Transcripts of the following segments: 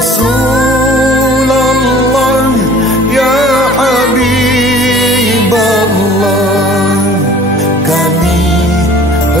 Rasulullah ya habib Allah kami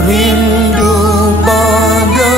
rindu pada.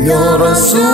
Ya Rasulullah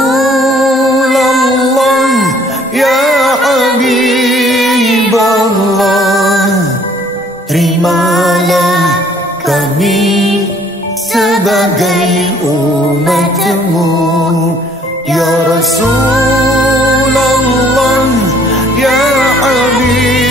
ya habib Allah Terimalah kami sebagai umat umatmu Ya Rasulullah Ya Habibullah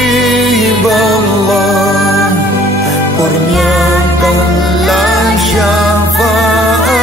Kurniakanlah syafaatmu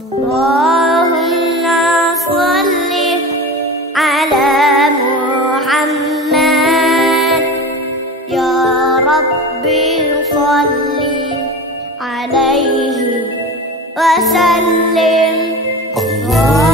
Allahumma salli ala Muhammad Ya Rabbi salli alaihi wa sallim Allahumma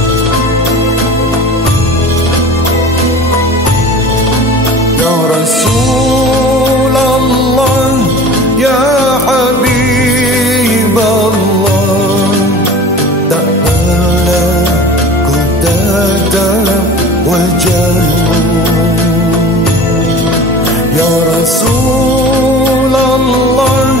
رسول الله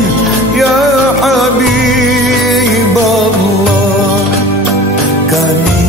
يا حبيب الله kami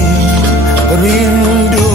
rindu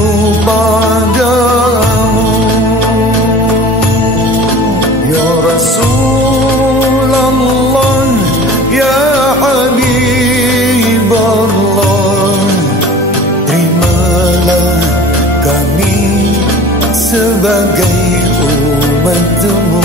padamu يا رسول الله يا حبيب الله terimalah kami sebagai umatmu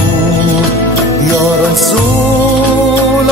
Ya Rasulullah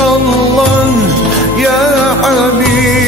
Ya Habibullah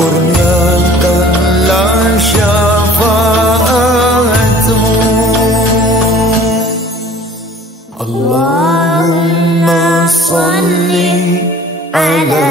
Kurniakanlah syafaatmu Allahumma salli ala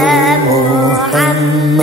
Muhammad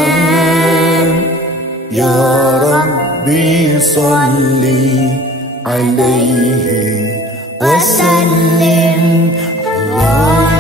Ya ربي صلي عليه وسلم الله